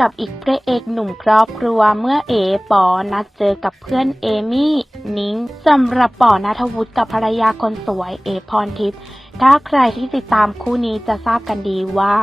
กับอีกพระเอกหนุ่มครอบครัวเมื่อเอปอนัดเจอกับเพื่อนเอมี่นิ้งสำหรับปอนัทวุฒิกับภรรยาคนสวยเอพรทิพย์ถ้าใครที่ติดตามคู่นี้จะทราบกันดีว่า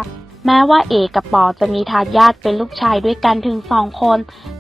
แม้ว่าเอกับปอจะมีทายาทเป็นลูกชายด้วยกันถึงสองคน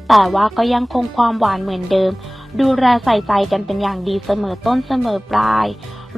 แต่ว่าก็ยังคงความหวานเหมือนเดิม ดูแลใส่ใจกันเป็นอย่างดีเสมอต้นเสมอปลาย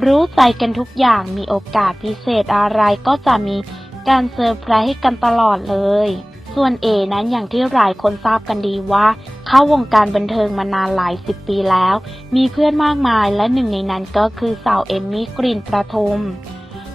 รู้ใจกันทุกอย่างมีโอกาสพิเศษอะไรก็จะมีการเซอร์ไพรส์ให้กันตลอดเลย ส่วนเอนั้นอย่างที่หลายคนทราบกันดีว่า เข้าวงการบันเทิงมานานหลายสิบปีแล้ว มีเพื่อนมากมายและหนึ่งในนั้นก็คือสาวเอมมี่กลิ่นประทุม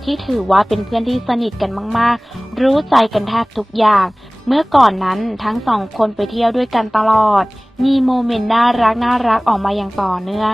ที่ถือว่าเป็นเพื่อนที่สนิทกันมาก ๆ รู้ใจกันแทบทุกอย่าง เมื่อก่อนนั้นทั้งสองคนไปเที่ยวด้วยกันตลอด มีโมเมนต์น่ารักน่ารักออกมาอย่างต่อเนื่อง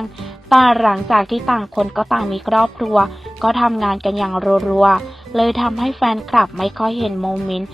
แต่หลังจากที่ต่างคนก็ต่างมีครอบครัว ก็ทำงานกันอย่างรัวๆ เลยทำให้แฟนคลับไม่ค่อยเห็นโมเมนต์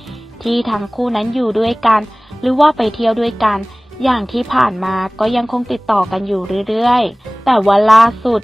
ที่ทั้งคู่นั้นอยู่ด้วยกัน หรือว่าไปเที่ยวด้วยกัน อย่างที่ผ่านมาก็ยังคงติดต่อกันอยู่เรื่อยๆ แต่ว่าล่าสุด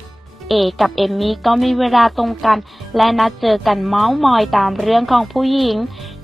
เอกับเอมมี่ก็มีเวลาตรงกัน และนัดเจอกันเมาส์มอยตามเรื่องของผู้หญิง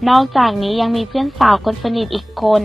นอกจากนี้ยังมีเพื่อนสาวคนสนิทอีกคน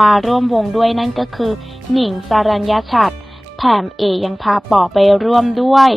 มาร่วมวงด้วยนั่นก็คือ หนิงสารัญญาฉัตรแถมเอยังพาปอไปร่วมด้วย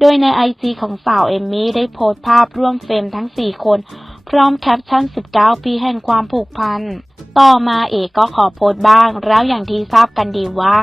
โดยในไอจีของสาวเอมมี่ได้โพสต์ภาพร่วมเฟรมทั้ง 4 คน ร้อมแคปชั่น 19 ปีแห่งความผูกพัน ต่อมาเอกก็ขอโพสต์บ้าง แล้วอย่างที่ทราบกันดีว่า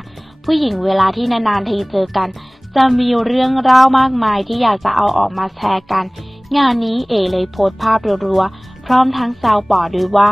ผู้หญิงเวลาที่นานๆทีเจอกัน จะมีเรื่องเล่ามากมายที่อยากจะเอาออกมาแชร์กัน งานนี้เอเลยโพสต์ภาพรัวๆ พร้อมทั้งแซวป่อด้วยว่า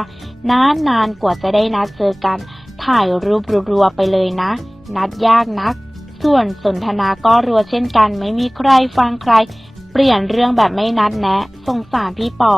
นานนานๆกว่าจะได้นัดเจอกัน ถ่ายรูปรัวๆไปเลยนะ นัดยากนัก ส่วนสนทนาก็รัวเช่นกัน ไม่มีใครฟังใครเปลี่ยนเรื่องแบบไม่นัดแนะ สงสารพี่ป๋อ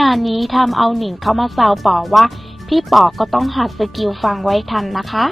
งานนี้ทำเอาหนิงเข้ามาแซวป๋อว่า พี่ป๋อก็ต้องหัดสกิลฟังไว้ทันนะคะ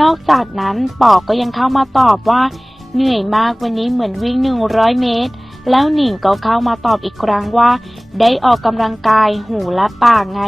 นอกจากนั้นป๋อก็ยังเข้ามาตอบว่า เหนื่อยมากวันนี้เหมือนวิ่ง 100 เมตร แล้วหนิงก็เข้ามาตอบอีกครั้งว่า ได้ออกกำลังกายหูและปากไง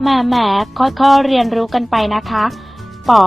แหมแหมค่อยๆเรียนรู้กันไปนะคะป๋อ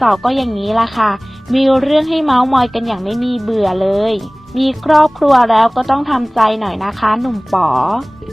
สาวๆก็อย่างนี้ล่ะค่ะ มีเรื่องให้เมาส์มอยกันอย่างไม่มีเบื่อเลย มีครอบครัวแล้วก็ต้องทำใจหน่อยนะคะ หนุ่มป๋อ